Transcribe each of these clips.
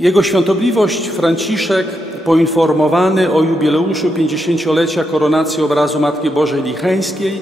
Jego świątobliwość Franciszek, poinformowany o jubileuszu 50-lecia koronacji obrazu Matki Bożej Licheńskiej,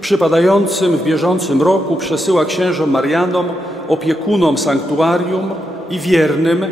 przypadającym w bieżącym roku, przesyła księżom Marianom, opiekunom sanktuarium i wiernym,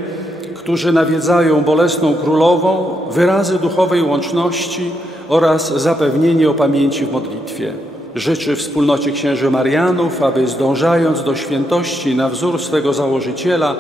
którzy nawiedzają bolesną królową, wyrazy duchowej łączności oraz zapewnienie o pamięci w modlitwie. Życzy wspólnocie księży Marianów, aby zdążając do świętości na wzór swego założyciela,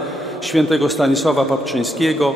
świętego Stanisława Papczyńskiego,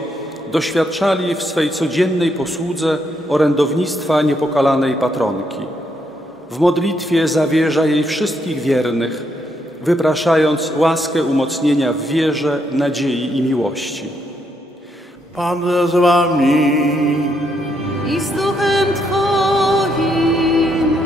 doświadczali w swej codziennej posłudze orędownictwa niepokalanej patronki. W modlitwie zawierza jej wszystkich wiernych, wypraszając łaskę umocnienia w wierze, nadziei i miłości. Pan z wami. i z duchem Twoim,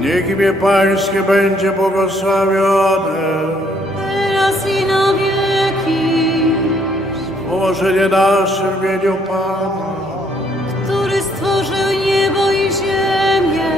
Niech imię Pańskie będzie błogosławione. Nasze w imieniu Pana. który stworzył niebo i ziemię.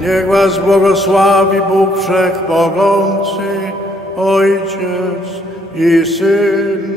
Niech was błogosławi Bóg Wszechmogący, Ojciec i Syn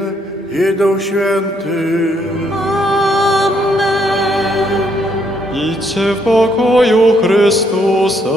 i Duch Święty. Amen. Idźcie w pokoju Chrystusa.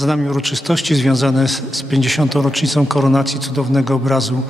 Za nami uroczystości związane z, z 50. rocznicą koronacji cudownego obrazu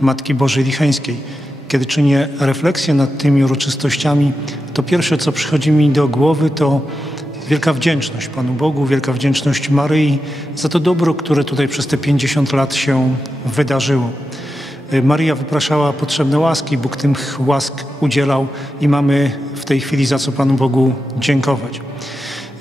Matki Bożej Licheńskiej. Kiedy czynię refleksję nad tymi uroczystościami, to pierwsze, co przychodzi mi do głowy, to wielka wdzięczność Panu Bogu, wielka wdzięczność Maryi za to dobro, które tutaj przez te 50 lat się wydarzyło. Y, Maria wypraszała potrzebne łaski, Bóg tych łask udzielał i mamy w tej chwili za co Panu Bogu dziękować.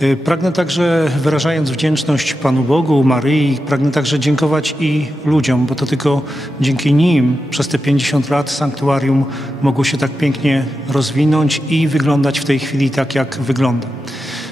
Y, Pragnę także, wyrażając wdzięczność Panu Bogu, Maryi, pragnę także dziękować i ludziom, bo to tylko dzięki nim przez te 50 lat sanktuarium mogło się tak pięknie rozwinąć i wyglądać w tej chwili tak, jak wygląda.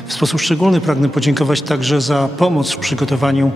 W sposób szczególny pragnę podziękować także za pomoc w przygotowaniu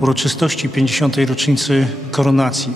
uroczystości 50. rocznicy koronacji.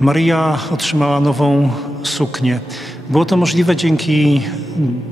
Maria otrzymała nową suknię. Było to możliwe dzięki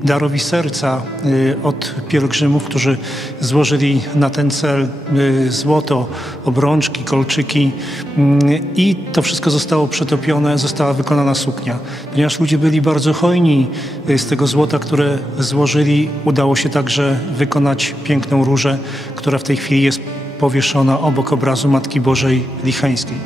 darowi serca y, od pielgrzymów, którzy złożyli na ten cel y, złoto, obrączki, kolczyki y, i to wszystko zostało przetopione, została wykonana suknia. Ponieważ ludzie byli bardzo hojni y, z tego złota, które złożyli, udało się także wykonać piękną różę, która w tej chwili jest powieszona obok obrazu Matki Bożej Licheńskiej.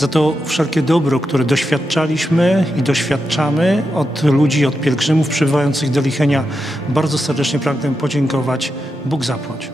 Za to wszelkie dobro, które doświadczaliśmy i doświadczamy od ludzi, od pielgrzymów przybywających do Lichenia, bardzo serdecznie pragnę podziękować. Bóg zapłać.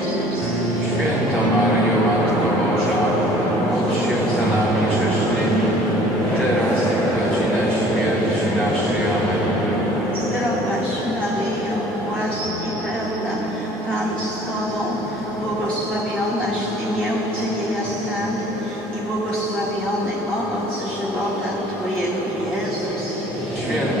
Yeah.